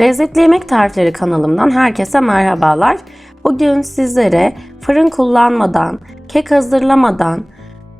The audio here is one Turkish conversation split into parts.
Lezzetli Yemek Tarifleri kanalımdan herkese merhabalar. Bugün sizlere fırın kullanmadan, kek hazırlamadan,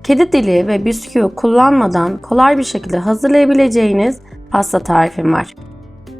kedi dili ve bisküvi kullanmadan kolay bir şekilde hazırlayabileceğiniz pasta tarifim var.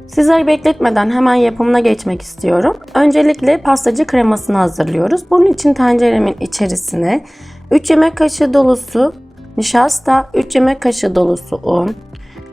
Sizleri bekletmeden hemen yapımına geçmek istiyorum. Öncelikle pastacı kremasını hazırlıyoruz. Bunun için tenceremin içerisine 3 yemek kaşığı dolusu nişasta, 3 yemek kaşığı dolusu un,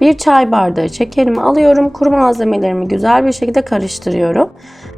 1 çay bardağı şekerimi alıyorum. Kuru malzemelerimi güzel bir şekilde karıştırıyorum.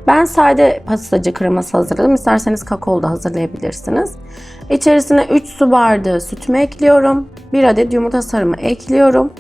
Ben sade pastacı kreması hazırladım. İsterseniz kakaolu da hazırlayabilirsiniz. İçerisine 3 su bardağı sütümü ekliyorum. 1 adet yumurta sarımı ekliyorum.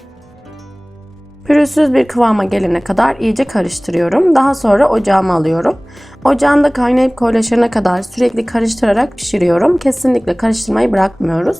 Pürüzsüz bir kıvama gelene kadar iyice karıştırıyorum. Daha sonra ocağıma alıyorum. Ocağımda kaynayıp koyulaşana kadar sürekli karıştırarak pişiriyorum. Kesinlikle karıştırmayı bırakmıyoruz.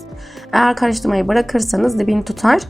Eğer karıştırmayı bırakırsanız dibini tutar.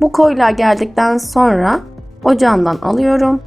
Bu koyuluğa geldikten sonra ocağımdan alıyorum.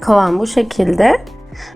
Kıvam bu şekilde.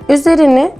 Üzerini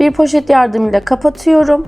bir poşet yardımıyla kapatıyorum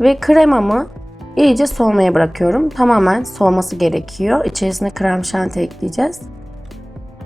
ve kremamı iyice soğumaya bırakıyorum. Tamamen soğuması gerekiyor. İçerisine krem şanti ekleyeceğiz.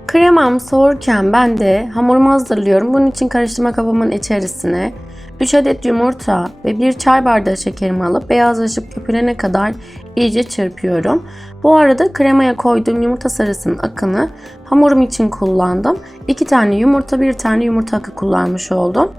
Kremam soğurken ben de hamurumu hazırlıyorum. Bunun için karıştırma kabımın içerisine 3 adet yumurta ve 1 çay bardağı şekerimi alıp beyazlaşıp köpürene kadar iyice çırpıyorum. Bu arada kremaya koyduğum yumurta sarısının akını hamurum için kullandım. 2 tane yumurta, 1 tane yumurta akı kullanmış oldum.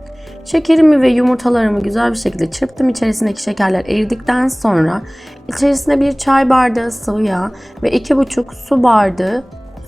Şekerimi ve yumurtalarımı güzel bir şekilde çırptım. İçerisindeki şekerler eridikten sonra içerisine bir çay bardağı sıvı yağ ve 2,5 su bardağı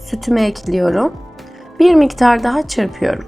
sütümü ekliyorum. Bir miktar daha çırpıyorum.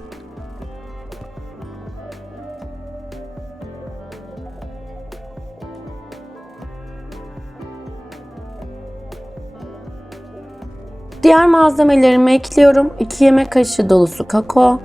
Diğer malzemelerimi ekliyorum. 2 yemek kaşığı dolusu kakao,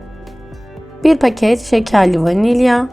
1 paket şekerli vanilya,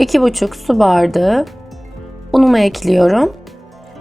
2,5 su bardağı unumu ekliyorum.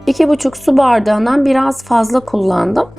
2,5 su bardağından biraz fazla kullandım.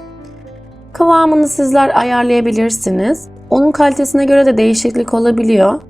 Kıvamını sizler ayarlayabilirsiniz. Unun kalitesine göre de değişiklik olabiliyor.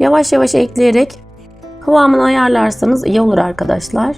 Yavaş yavaş ekleyerek kıvamını ayarlarsanız iyi olur arkadaşlar.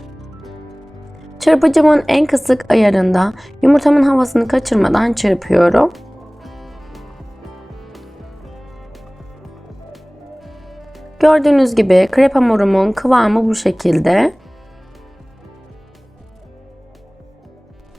Çırpıcımın en kısık ayarında yumurtamın havasını kaçırmadan çırpıyorum. Gördüğünüz gibi krep hamurumun kıvamı bu şekilde.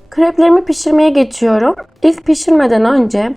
Kreplerimi pişirmeye geçiyorum. İlk pişirmeden önce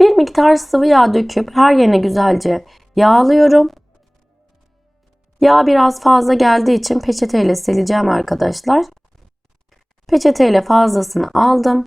bir miktar sıvı yağ döküp her yerine güzelce yağlıyorum. Yağ biraz fazla geldiği için peçeteyle sileceğim arkadaşlar. Peçeteyle fazlasını aldım.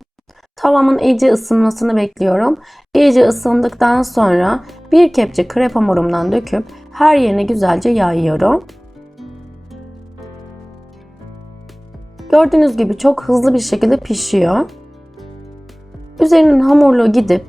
Tavamın iyice ısınmasını bekliyorum. İyice ısındıktan sonra bir kepçe krep hamurumdan döküp her yerine güzelce yayıyorum. Gördüğünüz gibi çok hızlı bir şekilde pişiyor. Üzerinin hamurluğu gidip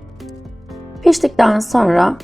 piştikten sonra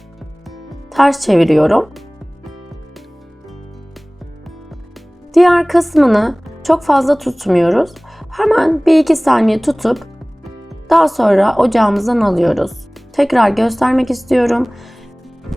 ters çeviriyorum. Diğer kısmını çok fazla tutmuyoruz. Hemen 1-2 saniye tutup daha sonra ocağımızdan alıyoruz. Tekrar göstermek istiyorum.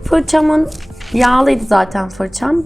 Fırçamın yağlıydı zaten fırçam.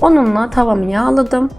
Onunla tavamı yağladım.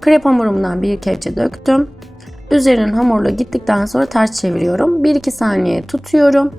Krep hamurumdan bir kepçe döktüm. Üzerinin hamurla gittikten sonra ters çeviriyorum. 1-2 saniye tutuyorum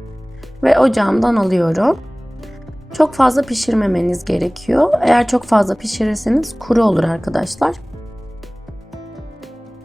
ve ocağımdan alıyorum. Çok fazla pişirmemeniz gerekiyor. Eğer çok fazla pişirirseniz kuru olur arkadaşlar.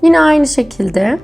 Yine aynı şekilde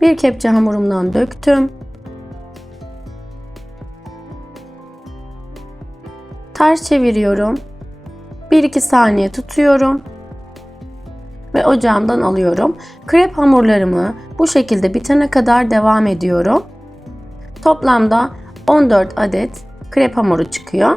bir kepçe hamurumdan döktüm. Ters çeviriyorum. 1-2 saniye tutuyorum. Ve ocağımdan alıyorum. Krep hamurlarımı bu şekilde bitene kadar devam ediyorum. Toplamda 14 adet krep hamuru çıkıyor.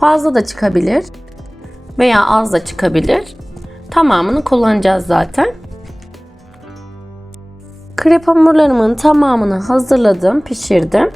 Fazla da çıkabilir veya az da çıkabilir. Tamamını kullanacağız zaten. Krep hamurlarımın tamamını hazırladım, pişirdim.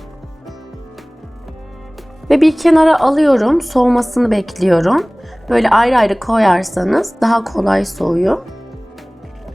Ve bir kenara alıyorum, soğumasını bekliyorum. Böyle ayrı ayrı koyarsanız daha kolay soğuyor.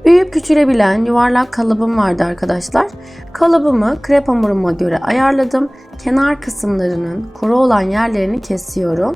Büyüyüp küçülebilen yuvarlak kalıbım vardı arkadaşlar. Kalıbımı krep hamuruma göre ayarladım. Kenar kısımlarının kuru olan yerlerini kesiyorum.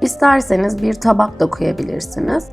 İsterseniz bir tabak da koyabilirsiniz.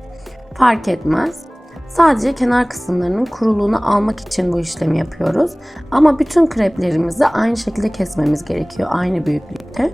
Fark etmez. Sadece kenar kısımlarının kuruluğunu almak için bu işlemi yapıyoruz. Ama bütün kreplerimizi aynı şekilde kesmemiz gerekiyor. Aynı büyüklükte.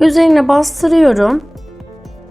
Üzerine bastırıyorum.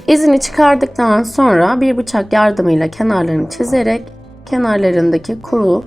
İzini çıkardıktan sonra bir bıçak yardımıyla kenarlarını çizerek kenarlarındaki kuru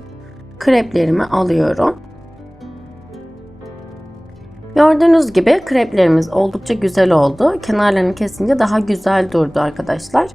kreplerimi alıyorum. Gördüğünüz gibi kreplerimiz oldukça güzel oldu. Kenarlarını kesince daha güzel durdu arkadaşlar.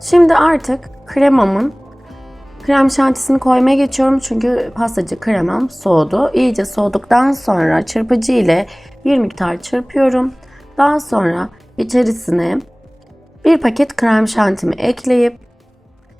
Şimdi artık kremamın krem şantisini koymaya geçiyorum çünkü pastacı kremam soğudu. İyice soğuduktan sonra çırpıcı ile bir miktar çırpıyorum. Daha sonra içerisine bir paket krem şantimi ekleyip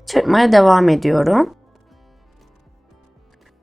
çırpmaya devam ediyorum.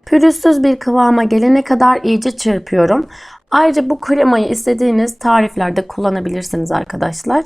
Pürüzsüz bir kıvama gelene kadar iyice çırpıyorum. Ayrıca bu kremayı istediğiniz tariflerde kullanabilirsiniz arkadaşlar.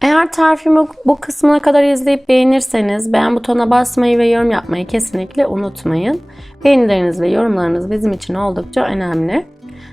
Eğer tarifimi bu kısmına kadar izleyip beğenirseniz beğen butonuna basmayı ve yorum yapmayı kesinlikle unutmayın. Beğenileriniz ve yorumlarınız bizim için oldukça önemli.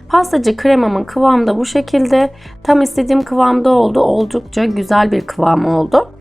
Pastacı kremamın kıvamı da bu şekilde. Tam istediğim kıvamda oldu. Oldukça güzel bir kıvam oldu.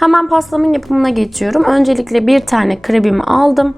Hemen pastamın yapımına geçiyorum. Öncelikle bir tane krebimi aldım.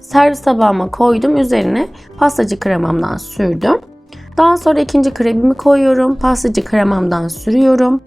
Servis tabağıma koydum. Üzerine pastacı kremamdan sürdüm. Daha sonra ikinci krebimi koyuyorum. Pastacı kremamdan sürüyorum.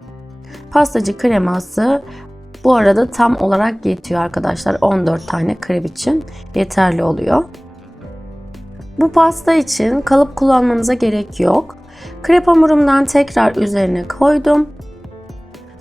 Pastacı kreması bu arada tam olarak yetiyor arkadaşlar. 14 tane krep için yeterli oluyor. Bu pasta için kalıp kullanmanıza gerek yok. Krep hamurumdan tekrar üzerine koydum.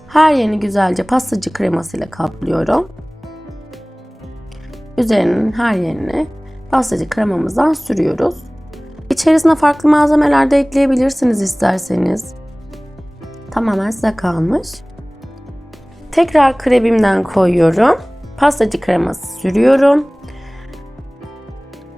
Her yerini güzelce pastacı kremasıyla kaplıyorum. Üzerinin her yerini pastacı kremamızdan sürüyoruz. İçerisine farklı malzemeler de ekleyebilirsiniz isterseniz. Tamamen size kalmış. Tekrar krebimden koyuyorum. Pastacı kreması sürüyorum.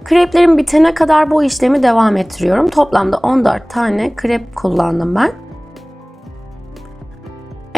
Kreplerim bitene kadar bu işlemi devam ettiriyorum. Toplamda 14 tane krep kullandım ben.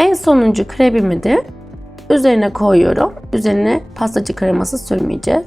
En sonuncu krebimi de üzerine koyuyorum. Üzerine pastacı kreması sürmeyeceğiz.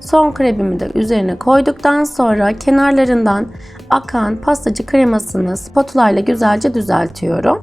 Son krebimi de üzerine koyduktan sonra kenarlarından akan pastacı kremasını spatula ile güzelce düzeltiyorum.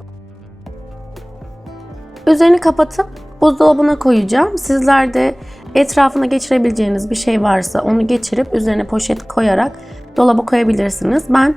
Üzerini kapatıp buzdolabına koyacağım. Sizler de etrafına geçirebileceğiniz bir şey varsa onu geçirip üzerine poşet koyarak dolaba koyabilirsiniz. Ben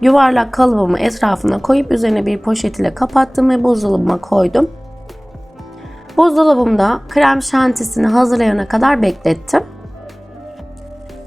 yuvarlak kalıbımı etrafına koyup üzerine bir poşet ile kapattım ve buzdolabıma koydum. Buzdolabımda krem şantisini hazırlayana kadar beklettim.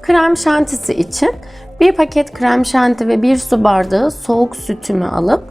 Krem şantisi için bir paket krem şanti ve bir su bardağı soğuk sütümü alıp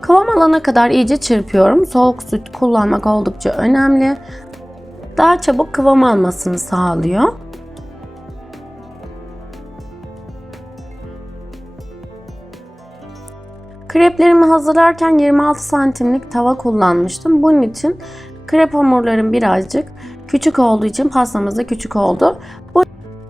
kıvam alana kadar iyice çırpıyorum. Soğuk süt kullanmak oldukça önemli. Daha çabuk kıvam almasını sağlıyor. Kreplerimi hazırlarken 26 santimlik tava kullanmıştım. Bunun için krep hamurlarım birazcık küçük olduğu için pastamız da küçük oldu. Bu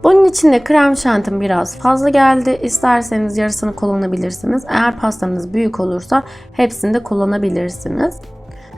bunun için de krem şantim biraz fazla geldi. İsterseniz yarısını kullanabilirsiniz. Eğer pastanız büyük olursa hepsini de kullanabilirsiniz.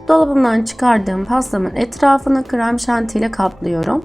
Dolabımdan çıkardığım pastamın etrafını krem şanti ile kaplıyorum.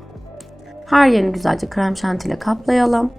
Her yerini güzelce krem şanti ile kaplayalım.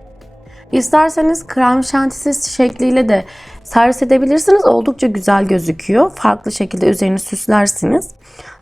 İsterseniz krem şantisi şekliyle de servis edebilirsiniz. Oldukça güzel gözüküyor. Farklı şekilde üzerini süslersiniz.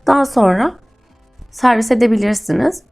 Daha sonra servis edebilirsiniz.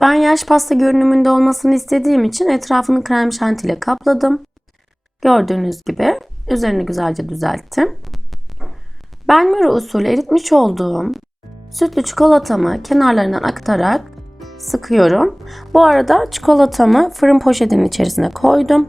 Ben yaş pasta görünümünde olmasını istediğim için etrafını krem şanti ile kapladım. Gördüğünüz gibi üzerini güzelce düzelttim. Benmure usulü eritmiş olduğum sütlü çikolatamı kenarlarından aktarak sıkıyorum. Bu arada çikolatamı fırın poşetinin içerisine koydum.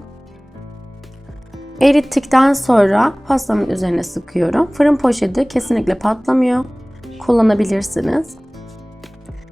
Erittikten sonra pastamın üzerine sıkıyorum. Fırın poşeti kesinlikle patlamıyor. Kullanabilirsiniz.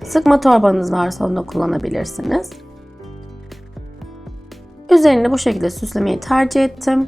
Sıkma torbanız varsa onu da kullanabilirsiniz. Üzerini bu şekilde süslemeyi tercih ettim.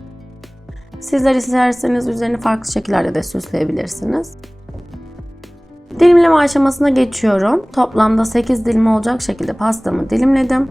Sizler isterseniz üzerini farklı şekillerde de süsleyebilirsiniz. Dilimleme aşamasına geçiyorum. Toplamda 8 dilim olacak şekilde pastamı dilimledim.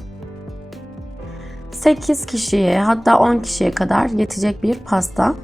8 kişiye hatta 10 kişiye kadar yetecek bir pasta.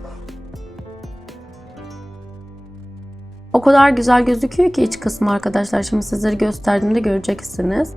O kadar güzel gözüküyor ki iç kısmı arkadaşlar. Şimdi sizlere gösterdiğimde göreceksiniz.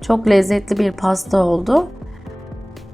Çok lezzetli bir pasta oldu.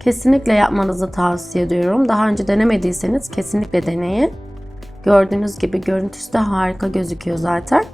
kesinlikle yapmanızı tavsiye ediyorum. Daha önce denemediyseniz kesinlikle deneyin. Gördüğünüz gibi görüntüsü de harika gözüküyor zaten.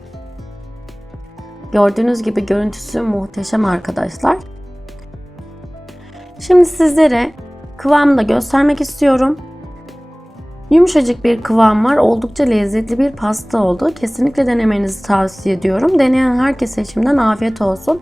Gördüğünüz gibi görüntüsü muhteşem arkadaşlar. Şimdi sizlere kıvamını da göstermek istiyorum. Yumuşacık bir kıvam var. Oldukça lezzetli bir pasta oldu. Kesinlikle denemenizi tavsiye ediyorum. Deneyen herkese şimdiden afiyet olsun.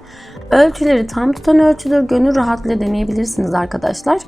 Ölçüleri tam tutan ölçüdür. Gönül rahatlığıyla deneyebilirsiniz arkadaşlar.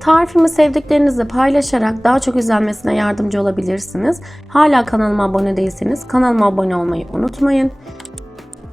Tarifimi sevdiklerinizle paylaşarak daha çok izlenmesine yardımcı olabilirsiniz. Hala kanalıma abone değilseniz kanalıma abone olmayı unutmayın.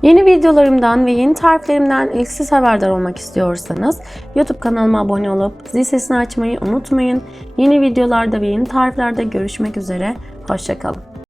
Yeni videolarımdan ve yeni tariflerimden ilk siz haberdar olmak istiyorsanız YouTube kanalıma abone olup zil sesini açmayı unutmayın. Yeni videolarda ve yeni tariflerde görüşmek üzere. Hoşçakalın.